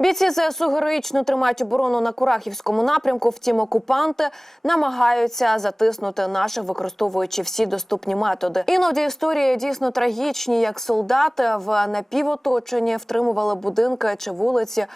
Бійці ЗСУ героїчно тримають оборону на Курахівському напрямку. Втім, окупанти намагаються затиснути наших, використовуючи всі доступні методи. Іноді історії дійсно трагічні, як солдати в напівоточенні втримували будинки чи вулиці.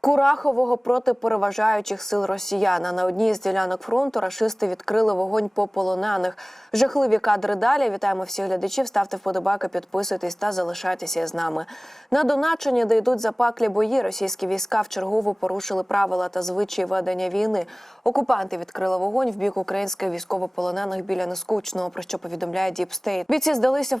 Курахового проти переважаючих сил росіян. А на одній з ділянок фронту рашисти відкрили вогонь по полонених. Жахливі кадри далі. Вітаємо всіх глядачів. Ставте вподобайки, підписуйтесь та залишайтеся з нами. На Донеччині, де йдуть запаклі бої, російські війська вчергово порушили правила та звичаї ведення війни. Окупанти відкрили вогонь в бік українських військовополонених біля нескучного, про що повідомляє Діпстейт. Бійці здалися в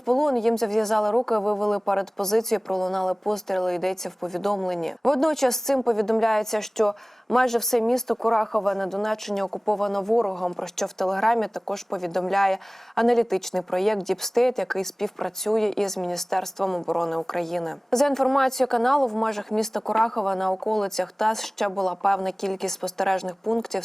полон. Їм зав'язали руки, вивели перед позицією, пролунали постріли. Йдеться в повідомленні. Водночас цим повідомляється, що майже все місто Курахове на Донеччині окуповано ворогом. Про що в телеграмі також повідомляє аналітичний проєкт Діпстейт, який співпрацює із Міністерством оборони України. За інформацією каналу, в межах міста Курахова на околицях ТАС ще була певна кількість спостережних пунктів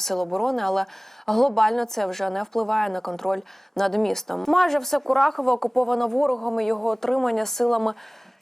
сил оборони, але глобально це вже не впливає на контроль над містом. Майже все Курахове окуповано ворогом і його отримання силами.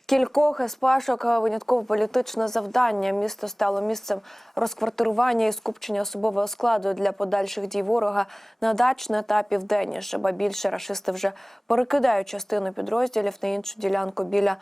Кількох еспашок винятково політичне завдання. Місто стало місцем розквартирування і скупчення особового складу для подальших дій ворога на дачне та південніше. Ба більше рашисти вже перекидають частину підрозділів на іншу ділянку біля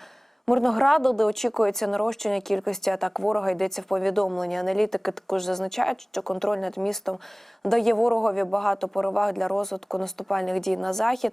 Мирнограду, де очікується нарощення кількості атак ворога. Йдеться в повідомленні. Аналітики також зазначають, що контроль над містом дає ворогові багато переваг для розвитку наступальних дій на захід.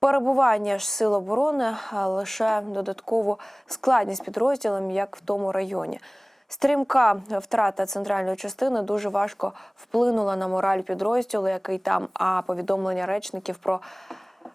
Перебування ж сил оборони лише додаткову складність підрозділам, як в тому районі. Стрімка втрата центральної частини дуже важко вплинула на мораль підрозділу, який там. А повідомлення речників про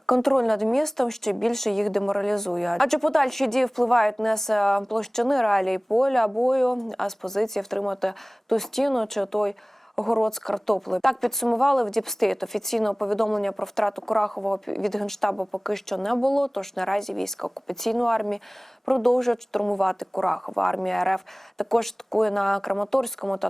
контроль над містом ще більше їх деморалізує. Адже подальші дії впливають не з площини реалій поля бою, а з позиції втримати ту стіну чи той город з картоплею. Так підсумували в Діпстейт. Офіційного повідомлення про втрату Курахового від генштабу поки що не було. Тож наразі війська окупаційної армії продовжують штурмувати Курахова. Армія РФ також атакує на Краматорському та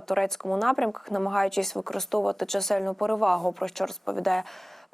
турецькому напрямках, намагаючись використовувати чисельну перевагу. Про що розповідає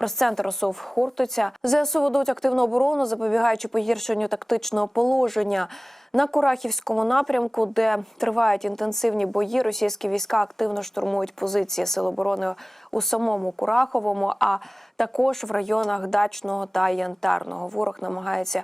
прес-центр ОСУВ Хортиця. ЗСУ ведуть активну оборону, запобігаючи погіршенню тактичного положення. На Курахівському напрямку, де тривають інтенсивні бої, російські війська активно штурмують позиції Сил оборони у самому Кураховому, а також в районах Дачного та Янтарного. Ворог намагається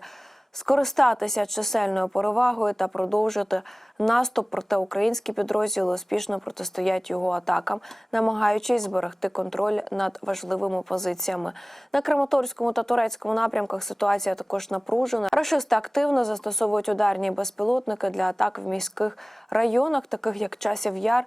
скористатися чисельною перевагою та продовжити наступ. Проте українські підрозділи успішно протистоять його атакам, намагаючись зберегти контроль над важливими позиціями. На Краматорському та турецькому напрямках ситуація також напружена. Рашисти активно застосовують ударні безпілотники для атак в міських районах, таких як Часів Яр.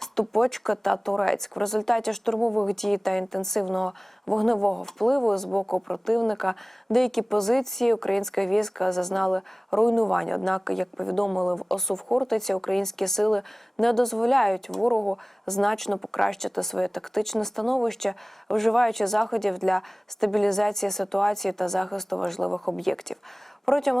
Ступочка та Турецьк. В результаті штурмових дій та інтенсивного вогневого впливу з боку противника деякі позиції українське війська зазнали руйнування. Однак, як повідомили в ОСУ в Хортиці, українські сили не дозволяють ворогу значно покращити своє тактичне становище, вживаючи заходів для стабілізації ситуації та захисту важливих об'єктів. Протягом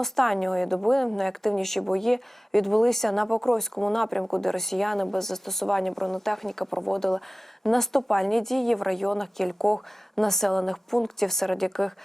останньої доби найактивніші бої відбулися на Покровському напрямку, де росіяни без застосування бронетехніки проводили наступальні дії в районах кількох населених пунктів, серед яких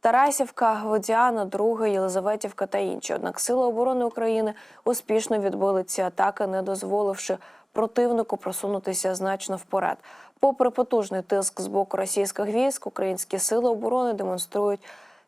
Тарасівка, Водіана, Друга, Єлизаветівка та інші. Однак Сили оборони України успішно відбили ці атаки, не дозволивши противнику просунутися значно вперед. Попри потужний тиск з боку російських військ, українські сили оборони демонструють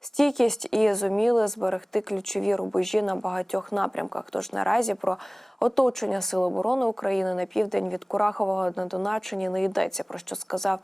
стійкість і зуміли зберегти ключові рубежі на багатьох напрямках. Тож наразі про оточення Сил оборони України на південь від Курахового на Доначчині не йдеться. Про що сказав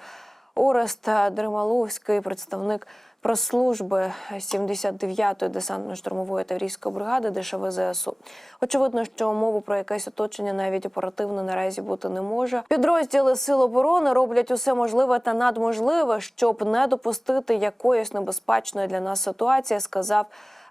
Орест Дрималовський, представник прес-служби 79-ї десантно-штурмової таврійської бригади ДШВ ЗСУ. Очевидно, що мову про якесь оточення навіть оперативно наразі бути не може. Підрозділи сил оборони роблять усе можливе та надможливе, щоб не допустити якоїсь небезпечної для нас ситуації, сказав.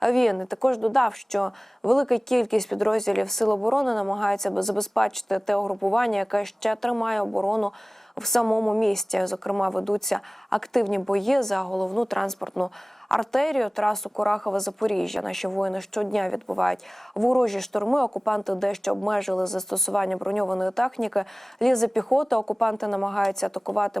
Він також додав, що велика кількість підрозділів сил оборони намагається забезпечити те угрупування, яке ще тримає оборону в самому місті. Зокрема, ведуться активні бої за головну транспортну артерію трасу Курахове Запоріжжя. Наші воїни щодня відбувають ворожі штурми. Окупанти дещо обмежили застосування броньованої техніки. Лізе піхота. Окупанти намагаються атакувати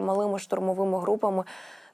малими штурмовими групами.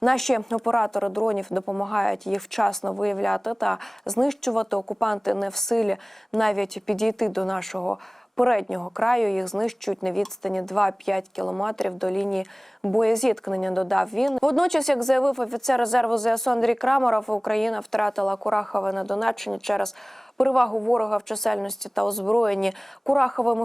Наші оператори дронів допомагають їх вчасно виявляти та знищувати. Окупанти не в силі навіть підійти до нашого переднього краю. Їх знищують на відстані 2-5 кілометрів до лінії боєзіткнення. Додав він. Водночас, як заявив офіцер резерву ЗСУ Андрій Крамаров, Україна втратила Курахове на Донеччині через перевагу ворога в чисельності та озброєнні. Курахове ми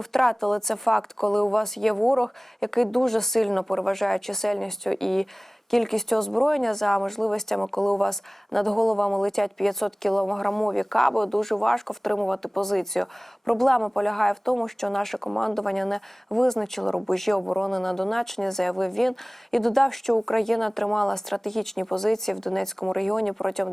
втратили це факт, коли у вас є ворог, який дуже сильно переважає чисельністю і кількістю озброєння за можливостями, коли у вас над головами летять 500 кілограмові каби, дуже важко втримувати позицію. Проблема полягає в тому, що наше командування не визначило рубежі оборони на Донеччині, заявив він і додав, що Україна тримала стратегічні позиції в Донецькому регіоні протягом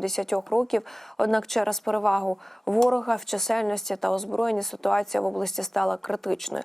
10 років. Однак, через перевагу ворога в чисельності та озброєнні ситуація в області стала критичною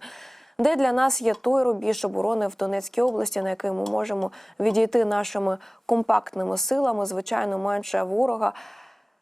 де для нас є той рубіж оборони в Донецькій області, на який ми можемо відійти нашими компактними силами, звичайно, менше ворога.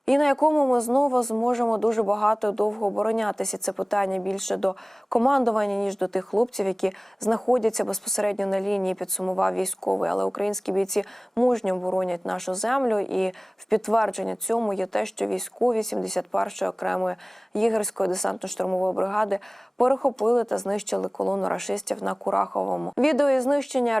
І на якому ми знову зможемо дуже багато довго оборонятися. Це питання більше до командування, ніж до тих хлопців, які знаходяться безпосередньо на лінії, підсумував військовий. Але українські бійці мужньо боронять нашу землю. І в підтвердження цьому є те, що військові 71-ї окремої єгерської десантно-штурмової бригади перехопили та знищили колону рашистів на Кураховому. Відео із знищення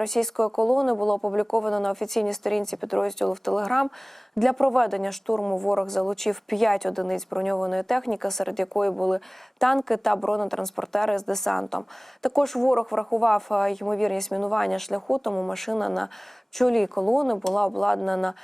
російської колони було опубліковано на офіційній сторінці підрозділу в Телеграм. Для проведення штурму ворог залучив 5 одиниць броньованої техніки, серед якої були танки та бронетранспортери з десантом. Також ворог врахував е, ймовірність мінування шляху, тому машина на чолі колони була обладнана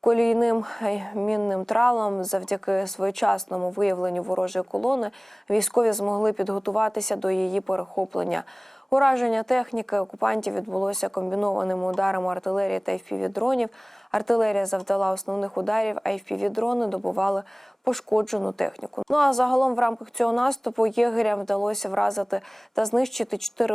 колійним е, мінним тралом. Завдяки своєчасному виявленню ворожої колони військові змогли підготуватися до її перехоплення. Ураження техніки окупантів відбулося комбінованими ударами артилерії та FPV-дронів. Артилерія завдала основних ударів, а FPV-дрони добували пошкоджену техніку. Ну а загалом в рамках цього наступу єгерям вдалося вразити та знищити чотири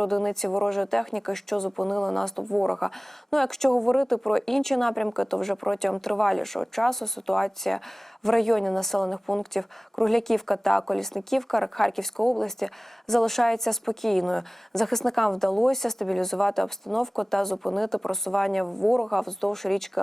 одиниці ворожої техніки, що зупинили наступ ворога. Ну якщо говорити про інші напрямки, то вже протягом тривалішого часу ситуація в районі населених пунктів Кругляківка та Колісниківка Харківської області залишається спокійною. Захисникам вдалося стабілізувати обстановку та зупинити просування ворога вздовж річки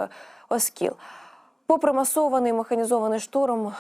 Оскіл. Попри масований механізований штурм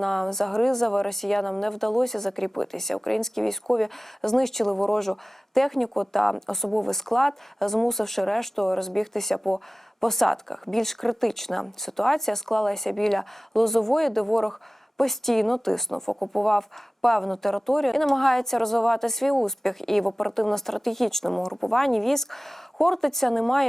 на Загризове, росіянам не вдалося закріпитися. Українські військові знищили ворожу техніку та особовий склад, змусивши решту розбігтися по посадках. Більш критична ситуація склалася біля Лозової, де ворог постійно тиснув, окупував певну територію і намагається розвивати свій успіх. І в оперативно-стратегічному групуванні військ Хортиця немає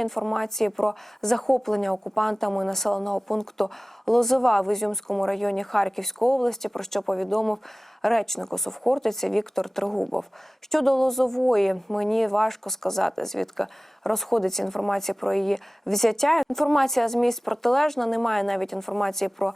інформації про захоплення окупантами населеного пункту Лозова в Ізюмському районі Харківської області, про що повідомив речник Хортиця Віктор Тригубов. Щодо Лозової, мені важко сказати, звідки розходиться інформація про її взяття. Інформація з місць протилежна, немає навіть інформації про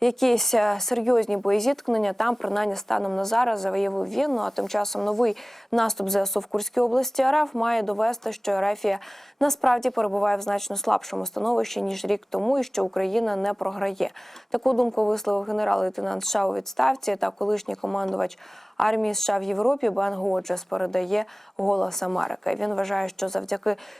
якісь е, серйозні боєзіткнення там, принаймні станом на зараз, заявив він. Ну а тим часом новий наступ ЗСУ в Курській області РФ має довести, що Рефія насправді перебуває в значно слабшому становищі ніж рік тому, і що Україна не програє. Таку думку висловив генерал-лейтенант США у відставці та колишній командувач. Армії США в Європі Бен Годжес передає голос Америки. Він вважає, що завдяки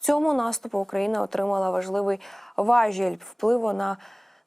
цьому наступу Україна отримала важливий важіль впливу на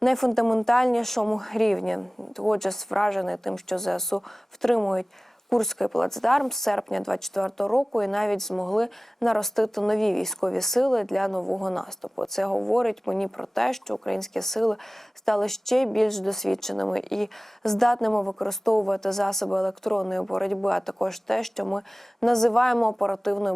найфундаментальнішому рівні. Отже, вражений тим, що ЗСУ втримують Курський плацдарм з серпня 24 року і навіть змогли наростити нові військові сили для нового наступу. Це говорить мені про те, що українські сили стали ще більш досвідченими і здатними використовувати засоби електронної боротьби, а також те, що ми називаємо оперативною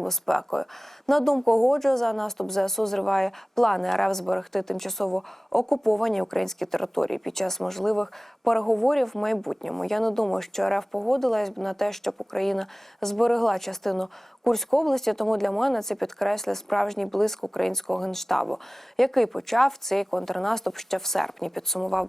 безпекою. На думку Годжеза, наступ ЗСУ зриває плани РФ зберегти тимчасово окуповані українські території під час можливих переговорів в майбутньому. Я не думаю, що РФ погодилась б на те, щоб Україна зберегла частину Курської області. Тому для мене це підкреслює справжній блиск українського генштабу, який почав цей контрнаступ ще в серпні. Підсумував.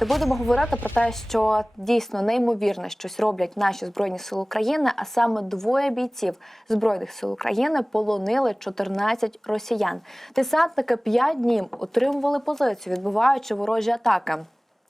Ми будемо говорити про те, що дійсно неймовірно щось роблять наші збройні сили України, а саме двоє бійців збройних сил України полонили 14 росіян. Десантники 5 днів утримували позицію, відбиваючи ворожі атаки.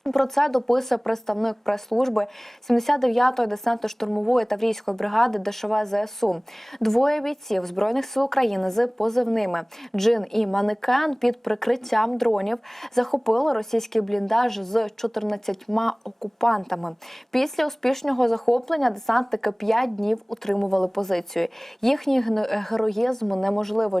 Про це дописує представник прес-служби 79-ї десантно-штурмової таврійської бригади ДШВ ЗСУ. Двоє бійців збройних сил України з позивними Джин і Манекен під прикриттям дронів захопили російський бліндаж з 14 окупантами. Після успішного захоплення десантники 5 днів утримували позицію. Їхній героїзм неможливо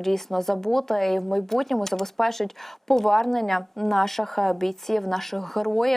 дійсно забути і в майбутньому забезпечить повернення наших е, бійців, наших героїв,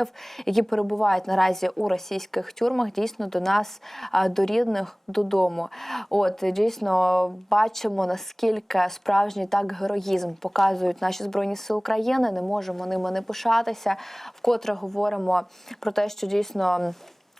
які перебувають наразі у російських тюрмах, дійсно до нас, до рідних додому. От дійсно бачимо наскільки справжній так героїзм показують наші збройні сили України. Не можемо ними не пишатися. Вкотре говоримо про те, що дійсно.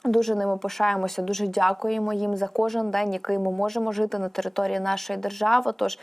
Дуже ними пишаємося, дуже дякуємо їм за кожен день, який ми можемо жити на території нашої держави. Тож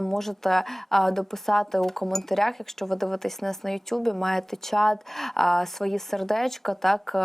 можете дописати у коментарях, якщо ви дивитесь нас на Ютубі, маєте чат, свої сердечка, так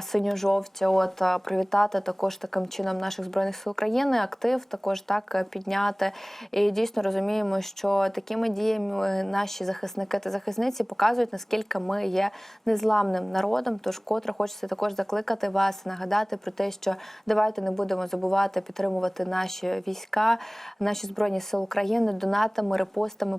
синьо-жовті. От привітати також таким чином наших збройних сил України, актив також так підняти. І дійсно розуміємо, що такими діями наші захисники та захисниці показують наскільки ми є незламним народом. Тож котре хочеться також закликати вас, нагадати про те, що давайте не будемо забувати підтримувати наші війська, наші збройні сили України донатами, репостами,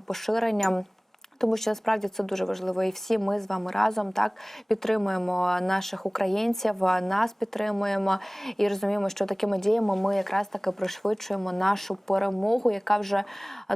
поширенням. Тому що насправді це дуже важливо, і всі ми з вами разом так підтримуємо наших українців, нас підтримуємо і розуміємо, що такими діями ми якраз таки пришвидшуємо нашу перемогу, яка вже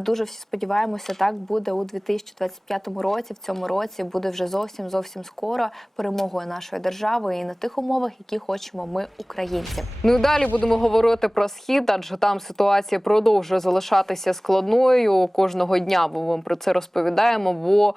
дуже всі сподіваємося, так буде у 2025 році. В цьому році буде вже зовсім зовсім скоро перемогою нашої держави і на тих умовах, які хочемо ми, українці. Ну і далі будемо говорити про схід, адже там ситуація продовжує залишатися складною кожного дня. Ми вам про це розповідаємо. Бо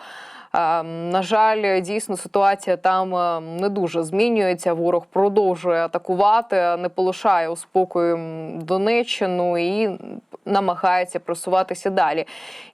на жаль, дійсно ситуація там е, не дуже змінюється. Ворог продовжує атакувати, не полишає у спокою Донеччину і намагається просуватися далі.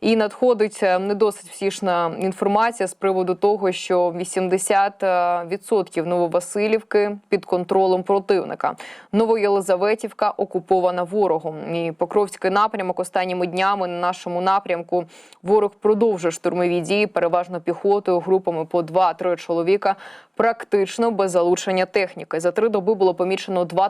І надходить е, не досить втішна інформація з приводу того, що 80% Нововасилівки під контролем противника. Новоєлизаветівка окупована ворогом. І Покровський напрямок останніми днями на нашому напрямку ворог продовжує штурмові дії, переважно піхотою, групами по 2-3 чоловіка, практично без залучення техніки. За три доби було помічено два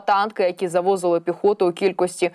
танки, які завозили піхоту у кількості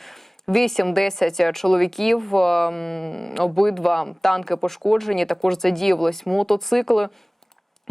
8-10 чоловіків. Ем, Обидва танки пошкоджені. Також задіялись мотоцикли.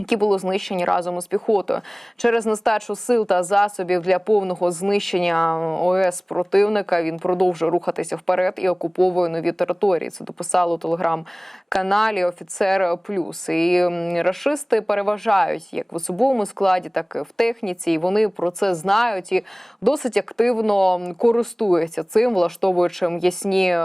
Які були знищені разом із піхотою через нестачу сил та засобів для повного знищення ОС противника. Він продовжує рухатися вперед і окуповує нові території. Це дописало у телеграм-каналі Офіцер Плюс. І рашисти переважають як в особовому складі, так і в техніці. І вони про це знають і досить активно користуються цим, влаштовуючи м'ясні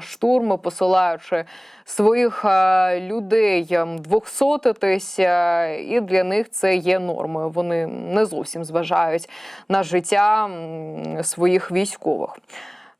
штурми, посилаючи своїх е, людей ем, двохсотитись, е, і для них це є нормою. Вони не зовсім зважають на життя своїх військових.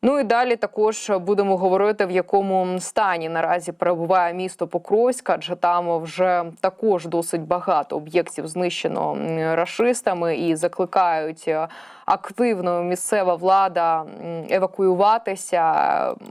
Ну і далі також будемо говорити, в якому стані наразі перебуває місто Покровськ, адже там вже також досить багато об'єктів знищено рашистами і закликають е, активно місцева влада евакуюватися,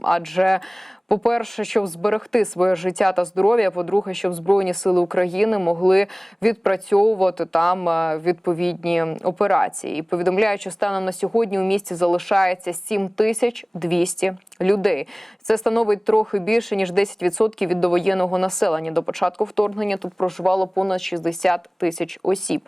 адже по-перше, щоб зберегти своє життя та здоров'я. По-друге, щоб збройні сили України могли відпрацьовувати там е, відповідні операції. І повідомляють, що станом на сьогодні у місті залишається 7200 людей. Це становить трохи більше ніж 10% від довоєнного населення. До початку вторгнення тут проживало понад 60 тисяч осіб.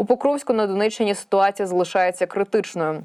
У Покровську на Донеччині ситуація залишається критичною.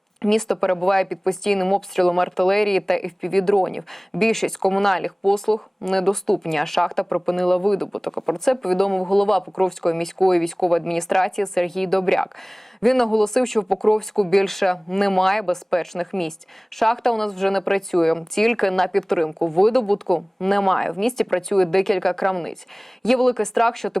Місто перебуває під постійним обстрілом артилерії та FPV-дронів. Більшість комунальних послуг недоступні, а шахта припинила видобуток. Про це повідомив голова Покровської міської військової адміністрації Сергій Добряк. Він наголосив, що в Покровську більше немає безпечних місць. Шахта у нас вже не працює, тільки на підтримку. Видобутку немає. В місті працює декілька крамниць. Є великий страх, що ти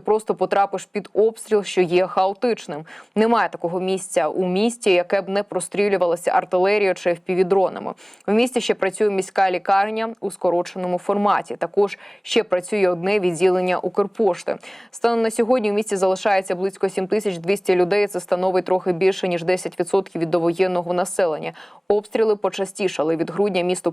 просто потрапиш під обстріл, що є хаотичним. Немає такого місця у місті, яке б не прострілювалося артилерією чи впівдронами. В місті ще працює міська лікарня у скороченому форматі. Також ще працює одне відділення Укрпошти. Станом на сьогодні у місті залишається близько 7200 людей. Це становить трохи більше ніж 10% від довоєнного населення. Обстріли почастішали. Від грудня місто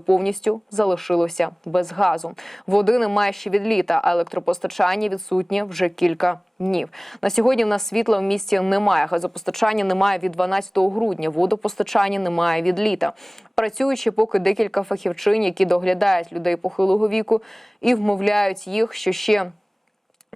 повністю залишилося без газу. Води немає ще від літа, а електропостачання відсутнє вже кілька днів. На сьогодні в нас світла в місті немає. Газопостачання немає від 12 грудня. Водопостачання немає від літа. Працюючи поки декілька фахівчин, які доглядають людей похилого віку і вмовляють їх, що ще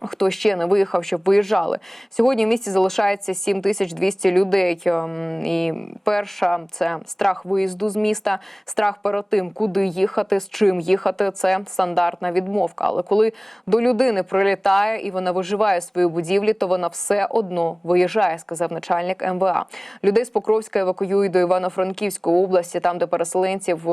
хто ще не виїхав, щоб виїжджали. Сьогодні в місті залишається 7200 людей. Ем, І перша це страх виїзду з міста, страх перед тим, куди їхати, з чим їхати. Це стандартна відмовка. Але коли до людини прилітає і вона виживає в своїй будівлі, то вона все одно виїжджає, сказав начальник МВА. Людей з Покровська евакуюють до Івано-Франківської області, там де переселенців е,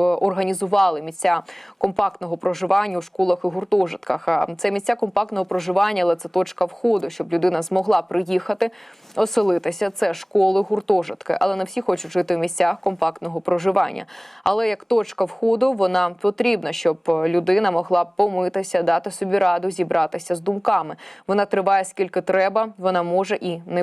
організували місця компактного проживання у школах і гуртожитках. А Це місця компактного проживання, але це точка входу, щоб людина змогла приїхати, оселитися. Це школи, гуртожитки, але не всі хочуть жити в місцях компактного проживання. Але як точка входу вона потрібна, щоб е, людина могла помитися, дати собі раду, зібратися з думками. Вона триває скільки треба. Вона може і не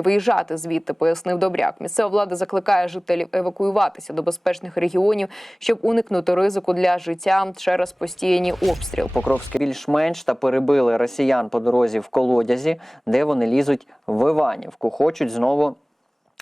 виїжджати звідти, пояснив Добряк. Місцева влада закликає жителів евакуюватися до безпечних регіонів, щоб уникнути ризику для життя через постійні обстріли. Покровське більш-менш та перебили росіян по дорозі в колодязі, де вони лізуть в Іванівку. Хочуть знову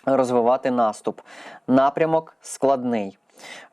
розвивати наступ. Напрямок складний.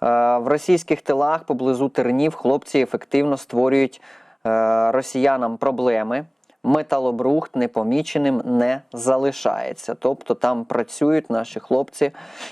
Е, В російських тилах поблизу тернів хлопці ефективно створюють е, росіянам проблеми. Металобрухт непоміченим не залишається. Тобто там працюють наші хлопці.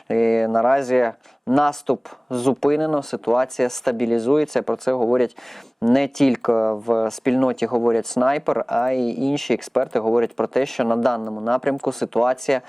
І наразі наступ зупинено, ситуація стабілізується. Про це говорять не тільки в спільноті говорять снайпер, а й інші експерти говорять про те, що на даному напрямку ситуація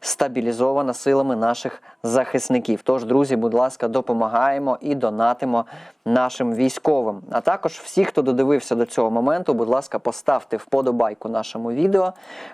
стабілізована силами наших захисників. Тож, друзі, будь ласка, допомагаємо і донатимо нашим військовим. А також всі, хто додивився до цього моменту, будь ласка, поставте вподобайку нашому відео.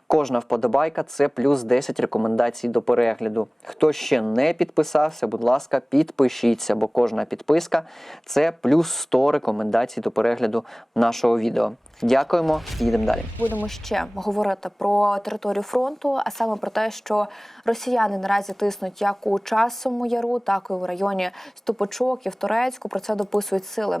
Кожна вподобайка це плюс 10 рекомендацій до перегляду. Хто ще не підписався, будь ласка, підпишіться, бо кожна підписка це плюс 100 рекомендацій до перегляду нашого відео. Дякуємо, їдемо далі. Будемо ще говорити про територію фронту, а саме про те, що росіяни наразі тиснуть як у часовому яру, так і в районі Ступочок і в Турецьку. Про це дописують сили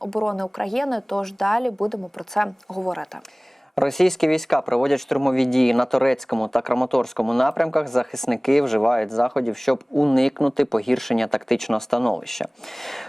оборони України. Тож далі будемо про це говорити. Російські війська проводять штурмові дії на турецькому та краматорському напрямках. Захисники вживають заходів, щоб уникнути погіршення тактичного становища.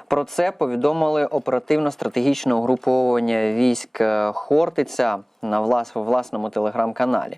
Про це повідомили оперативно-стратегічне угруповування військ е, Хортиця на влас, власному телеграм-каналі.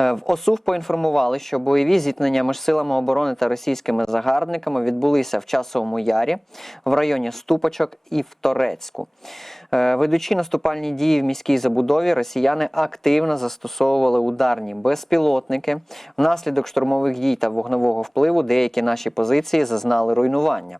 Е, В ОСУВ поінформували, що бойові зіткнення між силами оборони та російськими загарбниками відбулися в часовому ярі в районі Ступочок і в Торецьку. Е, Ведучи наступальні дії в міській забудові, росіяни активно застосовували ударні безпілотники. Внаслідок штурмових дій та вогневого впливу деякі наші позиції зазнали руйнування.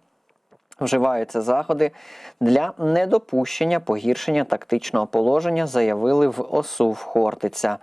Вживаються заходи для недопущення погіршення тактичного положення, заявили в ОСУВ Хортиця.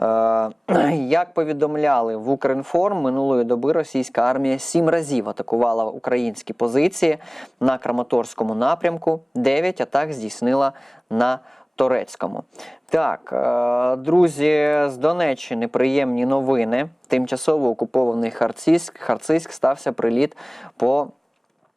Е, як повідомляли в Укрінформ, минулої доби російська армія сім разів атакувала українські позиції на Краматорському напрямку. Дев'ять атак здійснила на Торецькому. Так, е, друзі, з Донеччини приємні новини. Тимчасово окупований Харцизьк, Харцизьк стався приліт по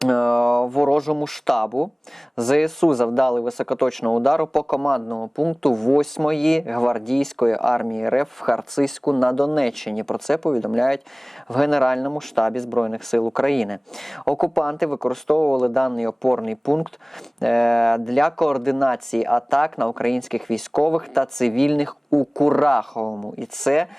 ворожому штабу. ЗСУ завдали високоточного удару по командному пункту 8-ї гвардійської армії РФ в Харцизьку на Донеччині. Про це повідомляють в Генеральному штабі Збройних сил України. Окупанти використовували даний опорний пункт е, для координації атак на українських військових та цивільних у Кураховому. І це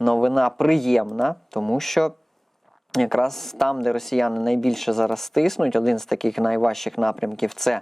новина приємна, тому що якраз там, де росіяни найбільше зараз стиснуть, один з таких найважчих напрямків це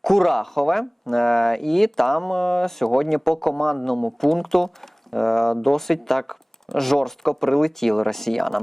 Курахове. Е, І там е, сьогодні по командному пункту е, досить так жорстко прилетіли росіянам.